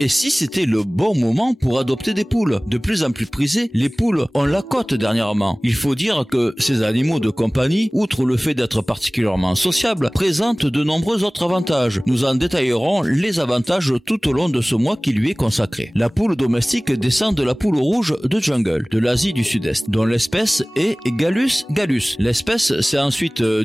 Et si c'était le bon moment pour adopter des poules? De plus en plus prisées, les poules ont la cote dernièrement. Il faut dire que ces animaux de compagnie, outre le fait d'être particulièrement sociables, présentent de nombreux autres avantages. Nous en détaillerons les avantages tout au long de ce mois qui lui est consacré. La poule domestique descend de la poule rouge de jungle, de l'Asie du Sud-Est, dont l'espèce est Gallus gallus. L'espèce s'est ensuite euh,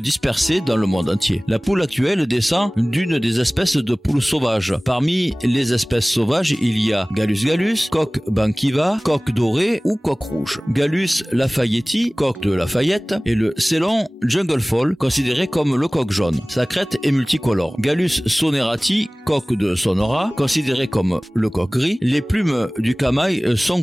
dispersée dans le monde entier. La poule actuelle descend d'une des espèces de poules sauvages. Parmi les espèces il y a Gallus gallus, coq banquiva, coq doré ou coq rouge. Gallus lafayetti, coq de Lafayette, et le Célon jungle fall, considéré comme le coq jaune. Sa crête est multicolore. Gallus sonerati, coq de Sonora, considéré comme le coq gris. Les plumes du camail sont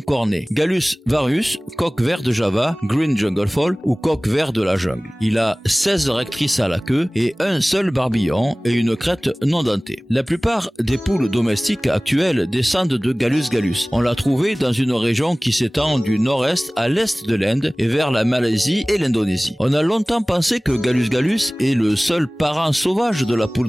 cornées. Gallus varius, coq vert de Java, green jungle fall ou coq vert de la jungle. Il a 16 rectrices à la queue et un seul barbillon et une crête non dentée. La plupart des poules domestiques actuelles descendent de Gallus gallus. On l'a trouvé dans une région qui s'étend du nord-est à l'est de l'Inde et vers la Malaisie et l'Indonésie. On a longtemps pensé que Gallus gallus est le seul parent sauvage de la poule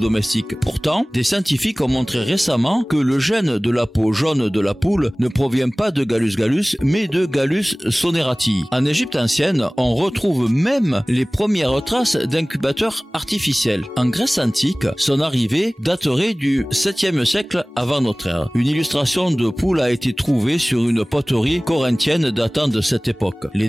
domestique. Pourtant, des scientifiques ont montré récemment que le gène de la peau jaune de la poule ne provient pas de Gallus gallus mais de Gallus sonerati. En Égypte ancienne, on retrouve même les premières traces d'incubateurs artificiels. En Grèce antique, son arrivée daterait du 7e siècle avant notre ère. Une illustration de poule a été trouvée sur une poterie corinthienne datant de cette époque. Les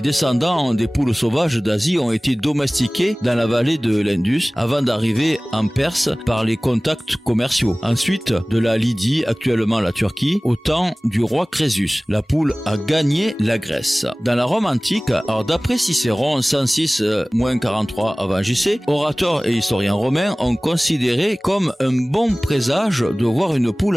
descendants des poules sauvages d'Asie ont été domestiqués dans la vallée de l'Indus avant d'arriver en Perse par les contacts commerciaux. Ensuite, de la Lydie, actuellement la Turquie, au temps du roi Crésus. La poule a gagné la Grèce. Dans la Rome antique, alors d'après Cicéron 106-43 avant JC, orateurs et historiens romains ont considéré comme un bon présage de voir une poule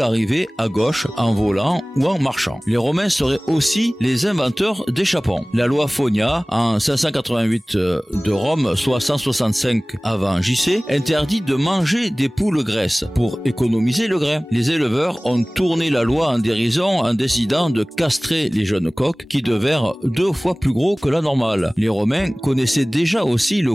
arriver à en volant ou en marchant. Les Romains seraient aussi les inventeurs des chapons. La loi Fonia en 588 euh, de Rome, soit 165 avant JC, interdit de manger des poules graisses pour économiser le grain. Les éleveurs ont tourné la loi en dérision en décidant de castrer les jeunes coqs qui devinrent deux fois plus gros que la normale. Les Romains connaissaient déjà aussi le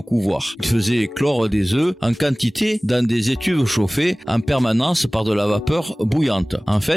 couvoir. Ils faisaient clore des œufs en quantité dans des étuves chauffées en permanence par de la vapeur bouillante.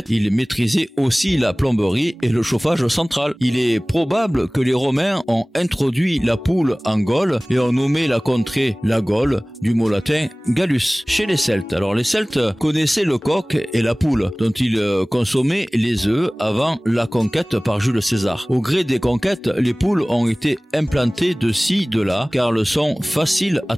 Il maîtrisait aussi la plomberie et le chauffage central. Il est probable que les Romains ont introduit la poule en Gaule et ont nommé la contrée la Gaule du mot latin Gallus. Chez les Celtes, alors les Celtes connaissaient le coq et la poule dont ils euh, consommaient les œufs avant la conquête par Jules César. Au gré des conquêtes, les poules ont été implantées de ci, de là, car elles sont faciles à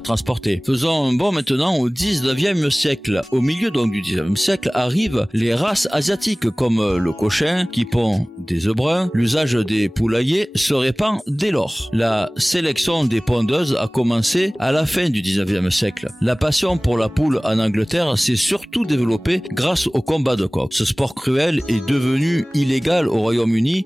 transporter. Faisons un bond maintenant au 19e siècle. Au milieu donc du 19e siècle arrivent les races asiatiques comme euh, le cochin qui pond des œufs bruns, l'usage des poulaillers se répand dès lors. La sélection des pondeuses a commencé à la fin du 19e siècle. La passion pour la poule en Angleterre s'est surtout développée grâce au combat de coq. Ce sport cruel est devenu illégal au Royaume-Uni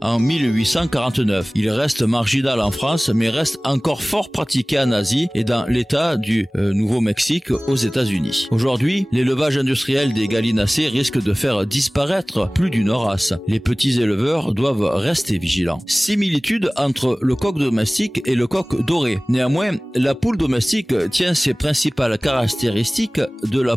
en 1849. Il reste marginal en France mais reste encore fort pratiqué en Asie et dans l'état du euh, Nouveau-Mexique aux États-Unis. Aujourd'hui, l'élevage industriel des gallinacés risque de faire disparaître plus d'une race. Les petits éleveurs doivent rester vigilants. Similitude entre le coq domestique et le coq doré. Néanmoins, la poule domestique tient ses principales caractéristiques de la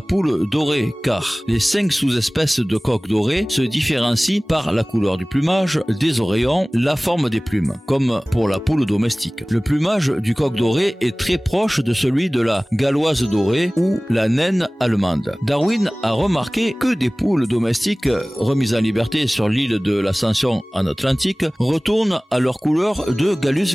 poule dorée car les cinq sous-espèces de coq doré se différencient par la couleur du plumage, des oreillons, la forme des plumes, comme pour la poule domestique. Le plumage du coq doré est très proche de celui de la galloise dorée ou la naine allemande. Darwin a remarqué que des poules domestiques remise en liberté sur l'île de l'Ascension en Atlantique, retournent à leur couleur de Gallus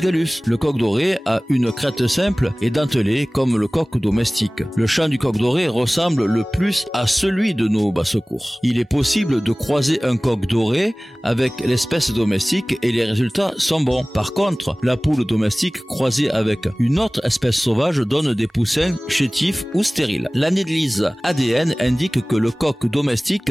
gallus. Le coq doré a une crête simple et dentelée comme le coq domestique. Le chant du coq doré ressemble le plus à celui de nos basse-cours. Il est possible de croiser un coq doré avec l'espèce domestique et les résultats sont bons. Par contre, la poule domestique croisée avec une autre espèce sauvage donne des poussins chétifs ou stériles. L'analyse ADN indique que le coq domestique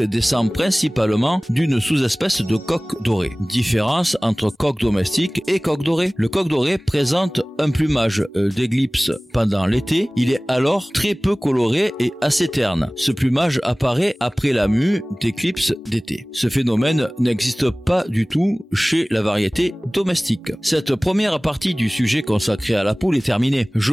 descend principalement principalement d'une sous-espèce de coq doré. Différence entre coq domestique et coq doré. Le coq doré présente un plumage euh, d'éclipse pendant l'été. Il est alors très peu coloré et assez terne. Ce plumage apparaît après la mue d'éclipse d'été. Ce phénomène n'existe pas du tout chez la variété domestique. Cette première partie du sujet consacré à la poule est terminée. Je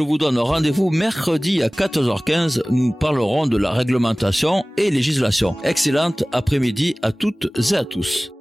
vous donne rendez-vous mercredi à 14h15. Nous parlerons de la réglementation et législation. Excellente après-midi à toutes et à tous.